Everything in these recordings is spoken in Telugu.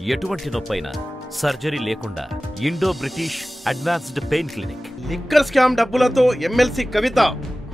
ఎటువంటి నొప్పైనా సర్జరీ లేకుండా Indo British advanced pain clinic. Liquor scam డబ్బులతో ఎమ్మెల్సీ కవిత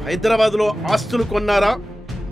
హైదరాబాద్లో ఆస్తులు కొన్నారా?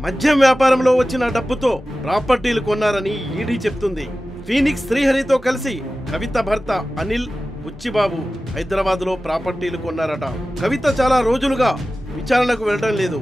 మద్యం వ్యాపారంలో వచ్చిన డబ్బుతో ప్రాపర్టీలు కొన్నారని ఈడీ చెప్తుంది. ఫీనిక్స్ శ్రీహరితో కలిసి కవిత భర్త అనిల్ బుచ్చిబాబు హైదరాబాద్లో ప్రాపర్టీలు కొన్నారట. కవిత చాలా రోజులుగా విచారణకు వెళ్ళడం లేదు.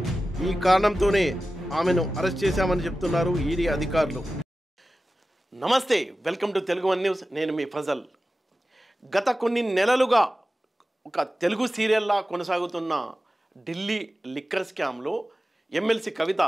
ఈ కారణంతోనే ఆమెను అరెస్ట్ చేశామని చెప్తున్నారు ఈడీ అధికారులు. నమస్తే welcome to Telugu one news. నేను మీ ఫజల్. గత కొన్ని నెలలుగా ఒక తెలుగు సీరియల్లా కొనసాగుతున్న ఢిల్లీ లిక్కర్ స్కామ్లో ఎమ్మెల్సీ కవిత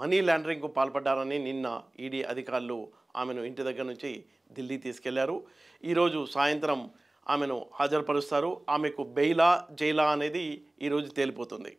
మనీ లాండరింగ్కు పాల్పడ్డారని నిన్న ఈడీ అధికారులు ఆమెను ఇంటి దగ్గర నుంచి ఢిల్లీ తీసుకెళ్ళారు. ఈరోజు సాయంత్రం ఆమెను హాజరుపరుస్తారు. ఆమెకు బెయిలా జైలా అనేది ఈరోజు తేలిపోతుంది.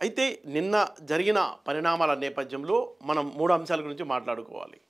అయితే నిన్న జరిగిన పరిణామాల నేపథ్యంలో మనం మూడు అంశాల గురించి మాట్లాడుకోవాలి.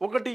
ఒకటి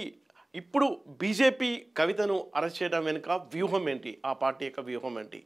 ఇప్పుడు బీజేపీ కవితను అరెస్ట్ చేయడం వెనుక వ్యూహం ఏంటి? ఆ పార్టీ యొక్క వ్యూహం ఏంటి?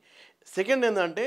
సెకండ్ ఏంటంటే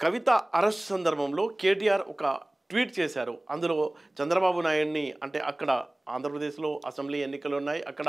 కవిత అరెస్ట్ సందర్భంలో కేటీఆర్ ఒక ట్వీట్ చేశారు. అందులో చంద్రబాబు నాయుడిని అంటే అక్కడ ఆంధ్రప్రదేశ్లో అసెంబ్లీ ఎన్నికలు ఉన్నాయి. అక్కడ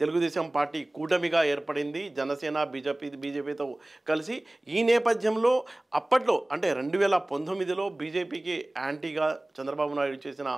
తెలుగుదేశం పార్టీ కూటమిగా ఏర్పడింది. జనసేన బీజేపీ బీజేపీతో కలిసి ఈ నేపథ్యంలో అప్పట్లో అంటే రెండు వేల పంతొమ్మిదిలో బీజేపీకి యాంటీగా చంద్రబాబు నాయుడు చేసిన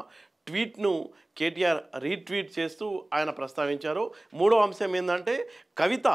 ట్వీట్ను కేటీఆర్ రీట్వీట్ చేస్తూ ఆయన ప్రస్తావించారు. మూడో అంశం ఏంటంటే కవిత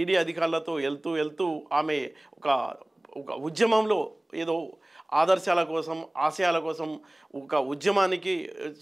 ఈడీ అధికారులతో వెళ్తూ వెళ్తూ ఆమె ఒక ఒక ఉద్యమంలో ఏదో ఆదర్శాల కోసం ఆశయాల కోసం ఒక ఉద్యమానికి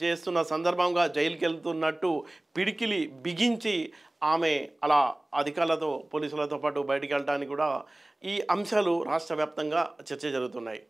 చేస్తున్న సందర్భంగా జైలుకి వెళ్తున్నట్టు పిడికిలి బిగించి ఆమె అలా అధికారులతో పోలీసులతో పాటు బయటికి వెళ్ళడానికి కూడా ఈ అంశాలు రాష్ట్ర వ్యాప్తంగా చర్చ జరుగుతున్నాయి.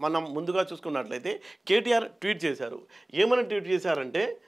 మనం ముందుగా చూసుకున్నట్లయితే కేటీఆర్ ట్వీట్ చేశారు. ఏమని ట్వీట్ చేశారంటే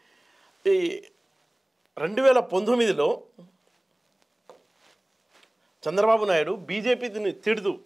ఈ రెండు వేల పంతొమ్మిదిలో చంద్రబాబు నాయుడు బీజేపీని తిడుతూ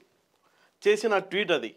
చేసిన ట్వీట్ అది.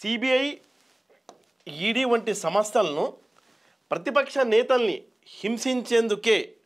సిబిఐ ఈడీ వంటి సంస్థలను ప్రతిపక్ష నేతల్ని హింసించేందుకే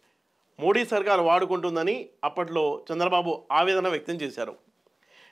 మోడీ సర్కార్ వాడుకుంటుందని అప్పట్లో చంద్రబాబు ఆవేదన వ్యక్తం చేశారు.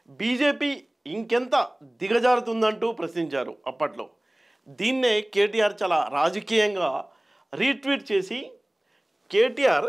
బీజేపీ ఇంకెంత దిగజారుతుందంటూ ప్రశ్నించారు అప్పట్లో. దీన్నే కేటీఆర్ చాలా రాజకీయంగా రీట్వీట్ చేసి కేటీఆర్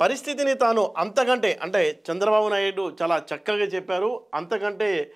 పరిస్థితిని తాను అంతకంటే అంటే చంద్రబాబు నాయుడు చాలా చక్కగా చెప్పారు అంతకంటే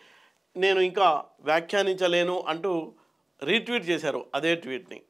నేను ఇంకా వ్యాఖ్యానించలేను అంటూ రీట్వీట్ చేశారు అదే ట్వీట్ని.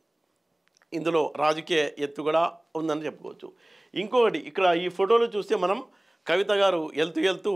ఇందులో రాజకీయ ఎత్తు కూడా ఉందని చెప్పుకోవచ్చు. ఇంకొకటి ఇక్కడ ఈ ఫోటోలు చూస్తే మనం కవిత గారు వెళ్తూ వెళ్తూ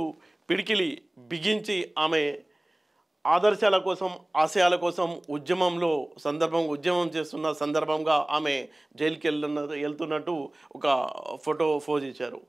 పిడికిలి బిగించి ఆమె ఆదర్శాల కోసం ఆశయాల కోసం ఉద్యమంలో సందర్భం ఉద్యమం చేస్తున్న సందర్భంగా ఆమె జైలుకి వెళ్ళున్న వెళ్తున్నట్టు ఒక ఫోటో ఫోజ్ ఇచ్చారు.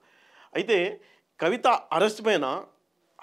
అయితే కవిత అరెస్ట్ పైన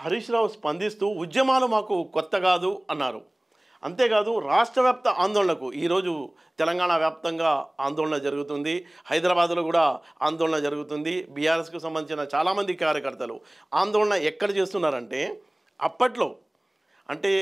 హరీష్ రావు స్పందిస్తూ ఉద్యమాలు మాకు కొత్త కాదు అన్నారు. అంతేకాదు రాష్ట్ర వ్యాప్త ఆందోళనకు ఈరోజు తెలంగాణ వ్యాప్తంగా ఆందోళన జరుగుతుంది. హైదరాబాద్లో కూడా ఆందోళన జరుగుతుంది. బీఆర్ఎస్కు సంబంధించిన చాలామంది కార్యకర్తలు ఆందోళన ఎక్కడ చేస్తున్నారంటే అప్పట్లో అంటే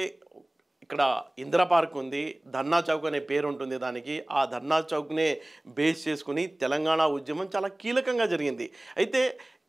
ఇక్కడ ఇందిరా పార్క్ ఉంది ధర్నా చౌక్ అనే పేరు ఉంటుంది దానికి. ఆ ధర్నా చౌక్నే బేస్ చేసుకుని తెలంగాణ ఉద్యమం చాలా కీలకంగా జరిగింది. అయితే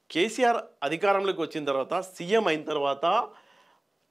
కేసీఆర్ అధికారంలోకి వచ్చిన తర్వాత సీఎం అయిన తర్వాత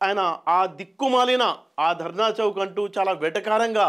ఆయన ఆ దిక్కుమాలిన ఆ ధర్నా చౌక్ అంటూ చాలా వెటకారంగా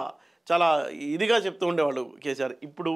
చాలా ఇదిగా చెప్తూ ఉండేవాళ్ళు కేసీఆర్. ఇప్పుడు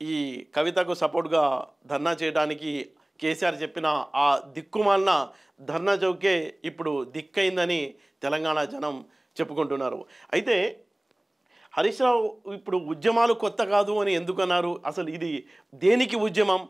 ఈ కవితకు సపోర్ట్గా ధర్నా చేయడానికి కేసీఆర్ చెప్పిన ఆ దిక్కుమాలిన ధర్నా చౌకే ఇప్పుడు దిక్కైందని తెలంగాణ జనం చెప్పుకుంటున్నారు. అయితే హరీష్ రావు ఇప్పుడు ఉద్యమాలు కొత్త కాదు అని ఎందుకన్నారు? అసలు ఇది దేనికి ఉద్యమం?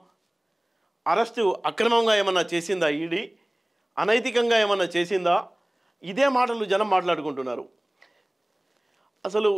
అరెస్టు అక్రమంగా ఏమన్నా చేసిందా ఈడీ? అనైతికంగా ఏమన్నా చేసిందా? ఇదే మాటలు జనం మాట్లాడుకుంటున్నారు. అసలు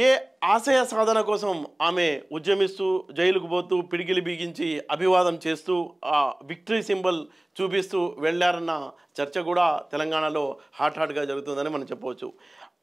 ఏ ఆశయ సాధన కోసం ఆమె ఉద్యమిస్తూ జైలుకు పోతూ పిడికిలి బిగించి అభివాదం చేస్తూ ఆ విక్టరీ సింబల్ చూపిస్తూ వెళ్ళారన్న చర్చ కూడా తెలంగాణలో హాట్ హాట్గా జరుగుతుందని మనం చెప్పవచ్చు.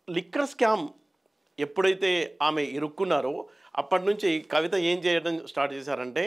లిక్కర్ స్కామ్ ఎప్పుడైతే ఆమె ఇరుక్కున్నారో అప్పటి నుంచి కవిత ఏం చేయడం స్టార్ట్ చేశారంటే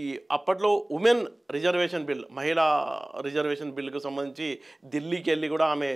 ఈ అప్పట్లో ఉమెన్ రిజర్వేషన్ బిల్ మహిళా రిజర్వేషన్ బిల్కు సంబంధించి ఢిల్లీకి వెళ్ళి కూడా ఆమె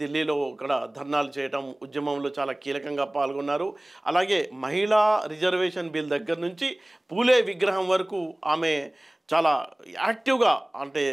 ఢిల్లీలో ఇక్కడ ధర్నాలు చేయటం ఉద్యమంలో చాలా కీలకంగా పాల్గొన్నారు. అలాగే మహిళా రిజర్వేషన్ బిల్ దగ్గర నుంచి పూలే విగ్రహం వరకు ఆమె చాలా యాక్టివ్గా అంటే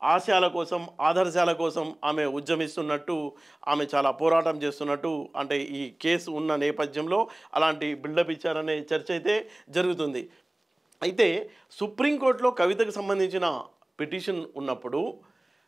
ఆశయాల కోసం ఆదర్శాల కోసం ఆమె ఉద్యమిస్తున్నట్టు ఆమె చాలా పోరాటం చేస్తున్నట్టు అంటే ఈ కేసు ఉన్న నేపథ్యంలో అలాంటి బిల్డప్ ఇచ్చారనే చర్చ అయితే జరుగుతుంది. అయితే సుప్రీంకోర్టులో కవితకు సంబంధించిన పిటిషన్ ఉన్నప్పుడు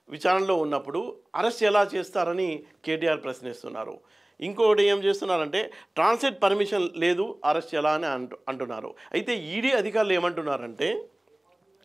విచారణలో ఉన్నప్పుడు అరెస్ట్ ఎలా చేస్తారని కేటీఆర్ ప్రశ్నిస్తున్నారు. ఇంకొకటి ఏం చేస్తున్నారంటే ట్రాన్సిట్ పర్మిషన్ లేదు అరెస్ట్ ఎలా అని అంటు అంటున్నారు. అయితే ఈడీ అధికారులు ఏమంటున్నారంటే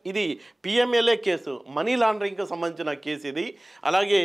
ఇది పిఎంఎల్ఏ కేసు మనీ లాండరింగ్కి సంబంధించిన కేసు ఇది. అలాగే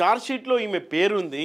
ఛార్జ్షీట్లో ఈమె పేరుంది.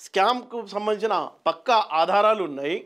స్కామ్కు సంబంధించిన పక్కా ఆధారాలు ఉన్నాయి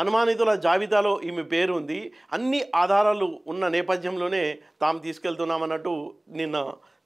అనుమానితుల జాబితాలో ఈమె పేరు ఉంది. అన్ని ఆధారాలు ఉన్న నేపథ్యంలోనే తాము తీసుకెళ్తున్నామన్నట్టు నిన్న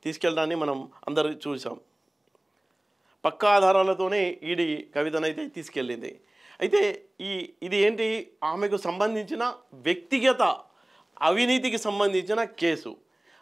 తీసుకెళ్ళడాన్ని మనం అందరూ చూసాం పక్కా ఆధారాలతోనే ఈడి కవితనైతే తీసుకెళ్ళింది. అయితే ఈ ఇది ఏంటి? ఆమెకు సంబంధించిన వ్యక్తిగత అవినీతికి సంబంధించిన కేసు.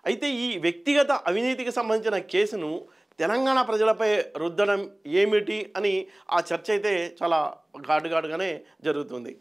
అయితే ఈ వ్యక్తిగత అవినీతికి సంబంధించిన కేసును తెలంగాణ ప్రజలపై రుద్దడం ఏమిటి అని ఆ చర్చ అయితే చాలా ఘాటుఘాటుగానే జరుగుతుంది.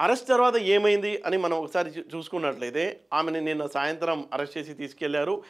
అరెస్ట్ తర్వాత ఏమైంది అని మనం ఒకసారి చూ- చూసుకున్నట్లయితే ఆమెను నిన్న సాయంత్రం అరెస్ట్ చేసి తీసుకెళ్ళారు.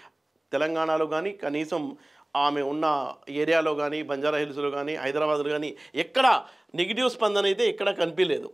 తెలంగాణలో కానీ కనీసం ఆమె ఉన్న ఏరియాలో కానీ బంజారా హిల్స్లో కానీ హైదరాబాద్లో కానీ ఎక్కడ నెగిటివ్ స్పందన అయితే ఎక్కడ కనిపించలేదు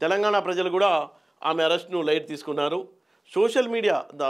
తెలంగాణ ప్రజలు కూడా ఆమె అరెస్ట్ను లైట్ తీసుకున్నారు. సోషల్ మీడియా ద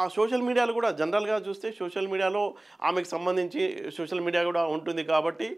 ఆ సోషల్ మీడియాలో కూడా జనరల్గా చూస్తే సోషల్ మీడియాలో ఆమెకు సంబంధించి సోషల్ మీడియా కూడా ఉంటుంది కాబట్టి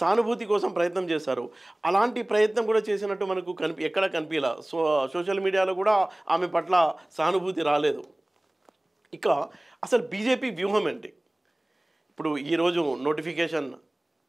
సానుభూతి కోసం ప్రయత్నం చేశారు. అలాంటి ప్రయత్నం కూడా చేసినట్టు మనకు కనిపి ఎక్కడ కనిపించలే సో సోషల్ మీడియాలో కూడా ఆమె పట్ల సానుభూతి రాలేదు. ఇక అసలు బీజేపీ వ్యూహం ఏంటి? ఇప్పుడు ఈరోజు నోటిఫికేషన్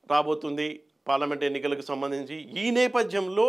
రాబోతుంది పార్లమెంట్ ఎన్నికలకు సంబంధించి. ఈ నేపథ్యంలో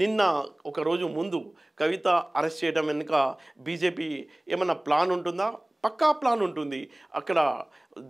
నిన్న ఒకరోజు ముందు కవిత అరెస్ట్ చేయడం వెనుక బీజేపీ ఏమన్నా ప్లాన్ ఉంటుందా? పక్కా ప్లాన్ ఉంటుంది. అక్కడ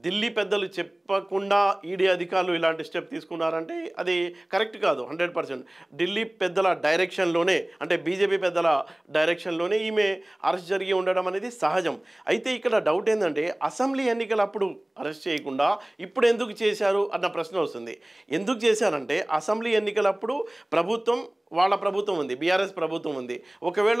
ఢిల్లీ పెద్దలు చెప్పకుండా ఈడీ అధికారులు ఇలాంటి స్టెప్ తీసుకున్నారంటే అది కరెక్ట్ కాదు హండ్రెడ్ పర్సెంట్. ఢిల్లీ పెద్దల డైరెక్షన్లోనే అంటే బీజేపీ పెద్దల డైరెక్షన్లోనే ఈమె అరెస్ట్ జరిగి ఉండడం అనేది సహజం. అయితే ఇక్కడ డౌట్ ఏంటంటే అసెంబ్లీ ఎన్నికలు అప్పుడు అరెస్ట్ చేయకుండా ఇప్పుడు ఎందుకు చేశారు అన్న ప్రశ్న వస్తుంది. ఎందుకు చేశారంటే అసెంబ్లీ ఎన్నికలప్పుడు ప్రభుత్వం వాళ్ళ ప్రభుత్వం ఉంది బీఆర్ఎస్ ప్రభుత్వం ఉంది. ఒకవేళ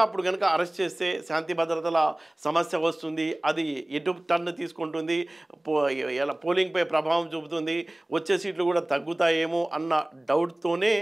అప్పుడు కనుక అరెస్ట్ చేస్తే శాంతి భద్రతల సమస్య వస్తుంది అది ఎటు టన్ను తీసుకుంటుంది పో ఎలా పోలింగ్పై ప్రభావం చూపుతుంది వచ్చే సీట్లు కూడా తగ్గుతాయేమో అన్న డౌట్తోనే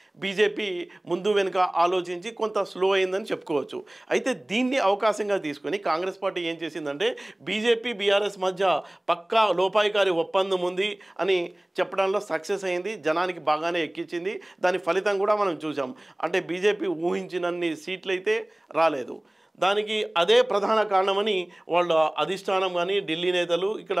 బీజేపీ ముందు వెనుక ఆలోచించి కొంత స్లో అయిందని చెప్పుకోవచ్చు. అయితే దీన్ని అవకాశంగా తీసుకొని కాంగ్రెస్ పార్టీ ఏం చేసిందంటే బీజేపీ బీఆర్ఎస్ మధ్య పక్కా లోపాయికారి ఒప్పందం ఉంది అని చెప్పడంలో సక్సెస్ అయింది జనానికి బాగానే ఎక్కించింది. దాని ఫలితం కూడా మనం చూసాం అంటే బీజేపీ ఊహించినన్ని సీట్లు అయితే రాలేదు. దానికి అదే ప్రధాన కారణమని వాళ్ళ అధిష్టానం కానీ ఢిల్లీ నేతలు ఇక్కడ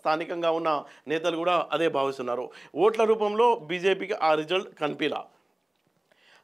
స్థానికంగా ఉన్న నేతలు కూడా అదే భావిస్తున్నారు. ఓట్ల రూపంలో బీజేపీకి ఆ రిజల్ట్ కనిపిలా.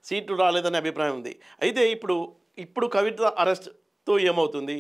సీట్లు రాలేదనే అభిప్రాయం ఉంది. అయితే ఇప్పుడు ఇప్పుడు కవిత అరెస్ట్తో ఏమవుతుంది?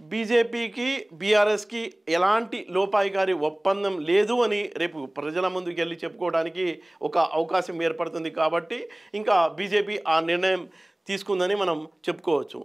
బీజేపీకి బీఆర్ఎస్కి ఎలాంటి లోపాయికారి ఒప్పందం లేదు అని రేపు ప్రజల ముందుకు వెళ్ళి చెప్పుకోవడానికి ఒక అవకాశం ఏర్పడుతుంది కాబట్టి ఇంకా బీజేపీ ఆ నిర్ణయం తీసుకుందని మనం చెప్పుకోవచ్చు.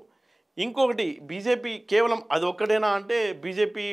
ఇంకొకటి బీజేపీ కేవలం అది ఒక్కటేనా అంటే బీజేపీ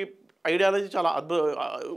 ఐడియాలజీ చాలా అద్భుత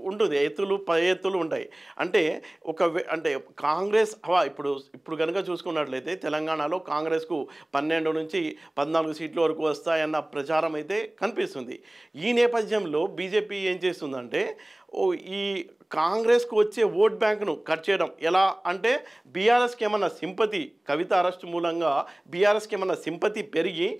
ఉంటుంది. ఎత్తులు పై ఎత్తులు ఉంటాయి. అంటే ఒక అంటే కాంగ్రెస్ అవా ఇప్పుడు ఇప్పుడు కనుక చూసుకున్నట్లయితే తెలంగాణలో కాంగ్రెస్కు పన్నెండు నుంచి పద్నాలుగు సీట్ల వరకు వస్తాయన్న ప్రచారం అయితే కనిపిస్తుంది. ఈ నేపథ్యంలో బీజేపీ ఏం చేస్తుందంటే ఓ ఈ కాంగ్రెస్కు వచ్చే ఓట్ బ్యాంక్ను కట్ చేయడం ఎలా అంటే బీఆర్ఎస్కి ఏమన్నా సింపతి కవిత అరెస్ట్ మూలంగా బీఆర్ఎస్కి ఏమన్నా సింపతి పెరిగి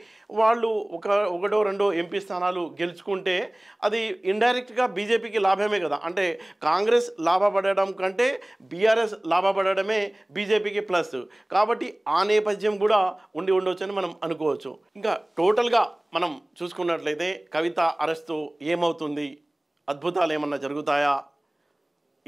వాళ్ళు ఒక ఒకటో రెండో ఎంపీ స్థానాలు గెలుచుకుంటే అది ఇండైరెక్ట్గా బీజేపీకి లాభమే కదా. అంటే కాంగ్రెస్ లాభపడడం కంటే బీఆర్ఎస్ లాభపడడమే బీజేపీకి ప్లస్. కాబట్టి ఆ నేపథ్యం కూడా ఉండి ఉండవచ్చని మనం అనుకోవచ్చు. ఇంకా టోటల్గా మనం చూసుకున్నట్లయితే కవిత అరెస్టు ఏమవుతుంది? అద్భుతాలు ఏమన్నా జరుగుతాయా?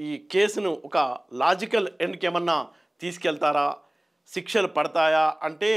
ఈ కేసును ఒక లాజికల్ ఎండ్కి ఏమన్నా తీసుకెళ్తారా? శిక్షలు పడతాయా? అంటే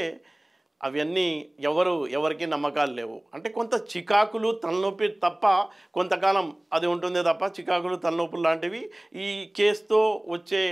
అవన్నీ ఎవరు ఎవరికి నమ్మకాలు లేవు. అంటే కొంత చికాకులు తలనొప్పి తప్ప కొంతకాలం అది ఉంటుంది తప్ప చికాకులు తలనొప్పులు లాంటివి ఈ కేసుతో వచ్చే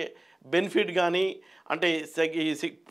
బెనిఫిట్ కానీ అంటే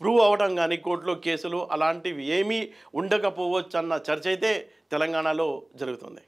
ప్రూవ్ అవ్వడం కానీ కోర్టులో కేసులు అలాంటివి ఏమీ ఉండకపోవచ్చు అన్న చర్చ అయితే తెలంగాణలో జరుగుతుంది.